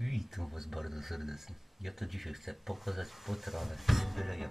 Witam Was bardzo serdecznie. Ja to dzisiaj chcę pokazać potrawę, byle jak.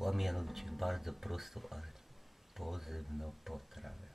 A bardzo prostą, ale pozywną potrawę.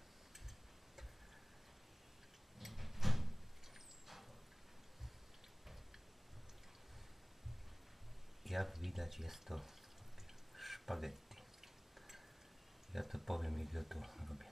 Jak widać jest to szpaghetti. Ja to powiem jak ja to robię.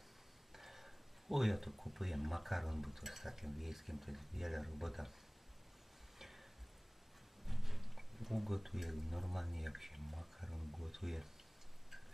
O, ja tu kupuję makaron, bo to z takim wiejskim to jest wiele robota. Ugotuję go normalnie jak się makaron gotuje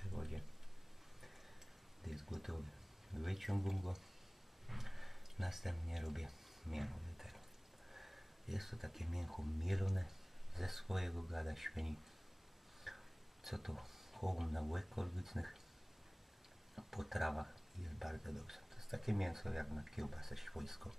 w wodzie. Gdy jest gotowy, wyciągam go. Następnie robię mięcho. Jest to takie mięcho mielone ze swojego gada świni. Co to chowam na łykolwicznych potrawach i jest bardzo dobrze. To jest takie mięso jak na kiełbasę świńską.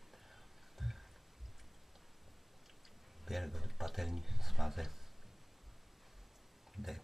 Bierę go do patelni, smażę.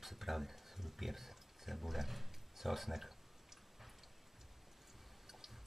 Przyprawy, sól, pieprz, cebulę, czosnek.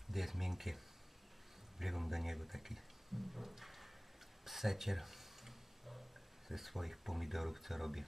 Gdy jest miękkie, wlewam do niego taki secier ze swoich pomidorów, co robię.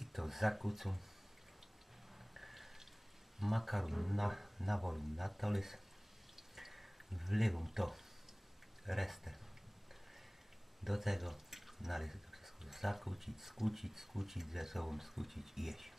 I to zakucam. Makaron na, nawolę na talerz. Wlewam to resztę do tego należy zakłócić, skłócić, skłócić ze sobą, skłócić i jeść.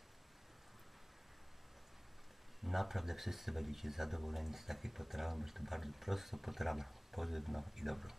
Naprawdę wszyscy będziecie zadowoleni z takiej potrawy, bo to bardzo prosta potrawa, pożywna i dobra.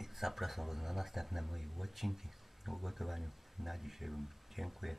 I zapraszam Was na następne moje odcinki o gotowaniu. Na dzisiaj Wam dziękuję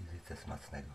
i życzę smacznego.